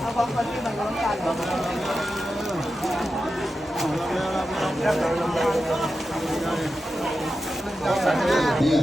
เอาของคนที่มันร้อนกันเนี่ย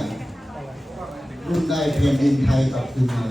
รุ่นได้เพียงดินไทยกลับคืนมา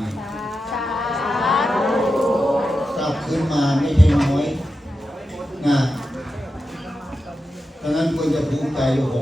กลับคืนมาไม่ใช่น้อยนะดังนั้นควรจะภูมิใจโอ้โห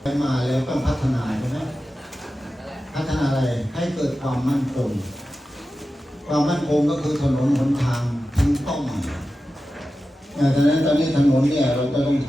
ไปมาแล้วต้องพัฒนาใช่ไหมพัฒนาอะไรให้เกิดความมั่นคง ความมั่นคงก็คือถนนหนทางถึงเป้าหมายเนี่ยดังนั้นตอนนี้ถนนเนี่ยเราจะต้องท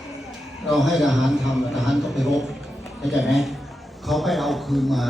ำเราให้ทหารทำทหารก็ไปรบเข้าใจไหมเขาไปเอาคืนมา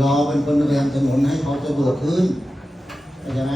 เราเป็นคนไปทำถนนให้เขาสะดวกขึ้นเข้าใจไหม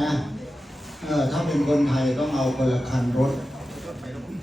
เออถ้าเป็นคนไทยต้องเอาคนละคันรถ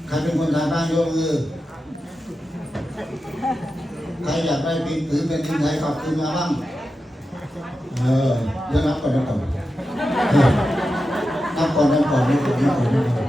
ใครเป็นคนไทยบ้างยกมือใครอยากได้ปีนถือเป็นดินไทยกลับคืนมาบ้าง เออเดี๋ยวนับก่อนนับก่อนนับก่อนนับก่อนนับก่อนนับก่อนนับก่อน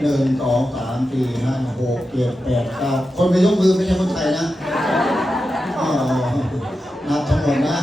หนึ่งสองสามสี่ห้าหกเจ็ดแปดเก้าคนไปยกมือไม่ใช่คนไทยนะนับทั้งหมดนะ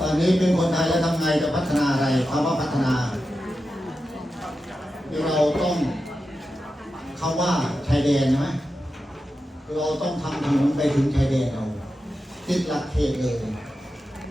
ตอนนี้เป็นคนไทยแล้วทำไงจะพัฒนาอะไรคำว่าพัฒนา เราต้องเขาว่าชายแดนใช่ไหมเราต้องทำถนนไปถึงชายแดนเรา ติดหลักเขตเลย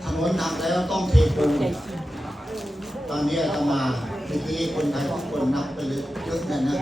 ถนนทำแล้วต้องเทปูนตอนนี้อามาเมื่อกี้คนไทยทุกคนนับไปเลยเยอะกันนะ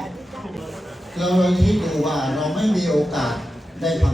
เราลองคิดดูว่าเราไม่มีโอกาสได้ท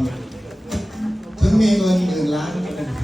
ำถึงมีเงินหมื่นล้านก็ไม่ท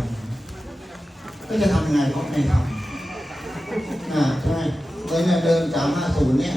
ำก็จะทำไงเพราะไม่ทำนะใช่ไหมเดินเนี่ยเดินสามห้าศูนย์เนี่ย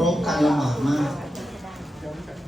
รบกันลำบากมาก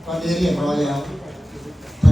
ตอนนี้เรียบร้อยแล้ว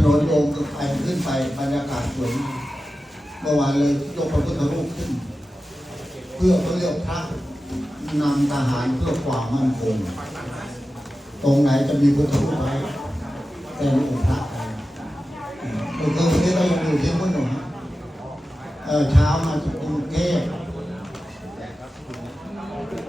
นนโยงขึ้นไปขึ้นไปบรรยากาศสวยมากเมื่อวานเลยยกพระพุทธรูปขึ้น เพื่อเขาเรียกพระนำทหารเพื่อความมั่นคงตรงไหนจะมีพุทธรูปไว้เป็นองค์พระไปเมื่อคืนนี้เรายังอยู่ที่พุทธหนุ่มเออเช้ามาจากกรุงเทพ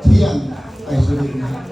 เที่ยงไปสุรินทร์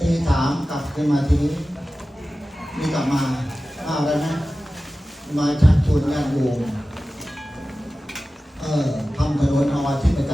ตีสามกลับขึ้นมาทีนี้นี่กลับมา มาแล้วนะ มาชักชวนญาติโยมเออทำถนนเอาอาชีพกระจายของชาติ